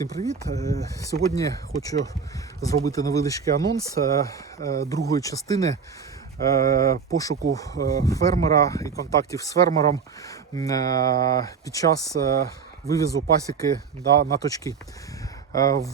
Всім привіт! Е, Сьогодні хочу зробити невеличкий анонс е, е, другої частини пошуку фермера і контактів з фермером під час вивізу пасіки на точки.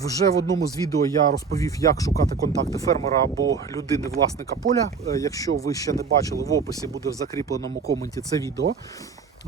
Вже в одному з відео я розповів, як шукати контакти фермера або людини власника поля. Якщо ви ще не бачили, в описі буде в закріпленому коменті це відео.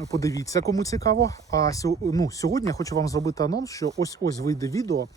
Подивіться, кому цікаво. А ну, сьогодні я хочу вам зробити анонс, що ось ось вийде відео,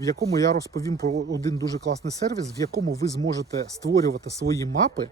в якому я розповім про один дуже класний сервіс, в якому ви зможете створювати свої мапи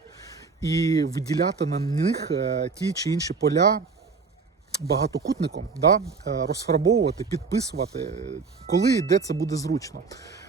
і виділяти на них е, ті чи інші поля багатокутником, да? е, розфарбовувати, підписувати, коли і де це буде зручно.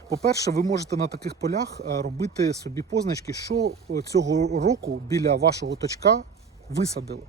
По-перше, ви можете на таких полях е, робити собі позначки, що цього року біля вашого точка висадили.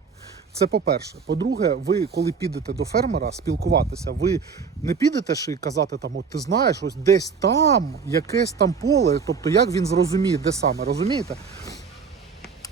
Це по-перше. По-друге, ви коли підете до фермера спілкуватися, ви не підете і казати там, от ти знаєш, ось десь там якесь там поле. Тобто, як він зрозуміє, де саме, розумієте?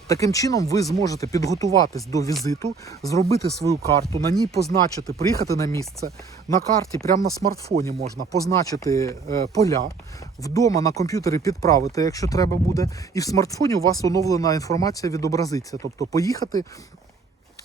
Таким чином, ви зможете підготуватись до візиту, зробити свою карту, на ній позначити, приїхати на місце. На карті, прямо на смартфоні можна позначити е, поля, вдома на комп'ютері підправити, якщо треба буде. І в смартфоні у вас оновлена інформація відобразиться. Тобто поїхати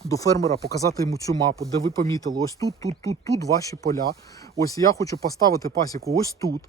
до фермера, показати йому цю мапу, де ви помітили, ось тут, тут, тут, тут ваші поля. Ось я хочу поставити пасіку ось тут.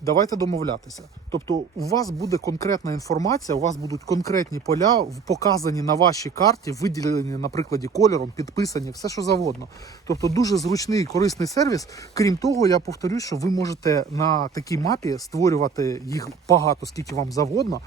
Давайте домовлятися. Тобто, у вас буде конкретна інформація, у вас будуть конкретні поля, показані на вашій карті, виділені, на прикладі кольором, підписані, все що завгодно. Тобто, дуже зручний і корисний сервіс. Крім того, я повторюю, що ви можете на такій мапі створювати їх багато, скільки вам завгодно,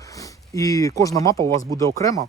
і кожна мапа у вас буде окрема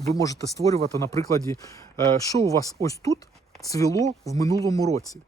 ви можете створювати на прикладі, е, що у вас ось тут цвіло в минулому році.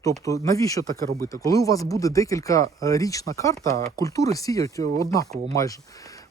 Тобто, навіщо таке робити? Коли у вас буде декілька е, річна карта, культури сіють однаково майже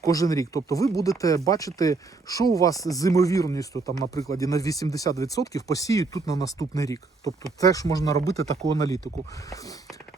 кожен рік. Тобто ви будете бачити, що у вас з ймовірністю, там, наприклад, на 80% посіють тут на наступний рік. Тобто теж можна робити таку аналітику.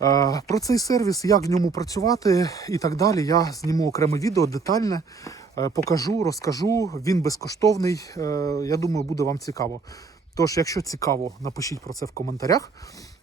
Е, Про цей сервіс, як в ньому працювати і так далі, я зніму окреме відео детальне. Е, Покажу, розкажу. Він безкоштовний. Е, Я думаю, буде вам цікаво. Тож, якщо цікаво, напишіть про це в коментарях.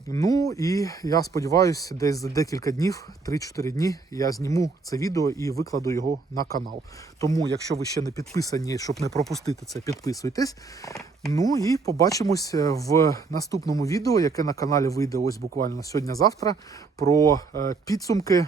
Ну і я сподіваюся, десь за декілька днів, 3-4 дні, я зніму це відео і викладу його на канал. Тому, якщо ви ще не підписані, щоб не пропустити це, підписуйтесь. Ну і побачимось е, в наступному відео, яке на каналі вийде ось буквально сьогодні-завтра, про підсумки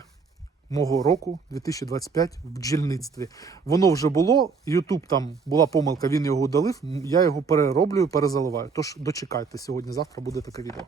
мого року 2025 в бджільництві. Воно вже було. Ютуб там була помилка, він його удалив. Я його перероблюю, перезаливаю. Тож дочекайте сьогодні-завтра буде таке відео.